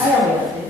あやもやって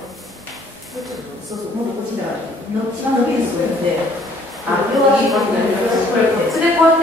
そうそうもっとこっちだの一番伸びるそうやってあこれここ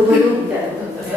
ドドドみたいなことね。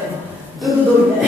ドドドみたい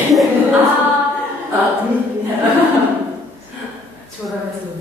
な。あ、あ、みたい。な。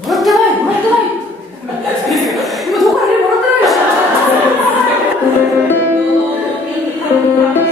もらってない。もらってない。今どこからもらってないでしょ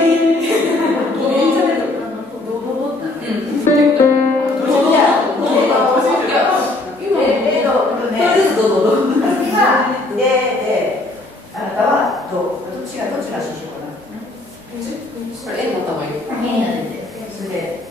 これ絵持った方がいい絵にそれで、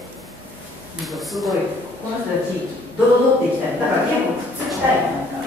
すごい、この人たち、ドドドっていきたい。だから結構くっつきたいなんか。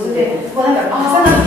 それで、こうなんか重な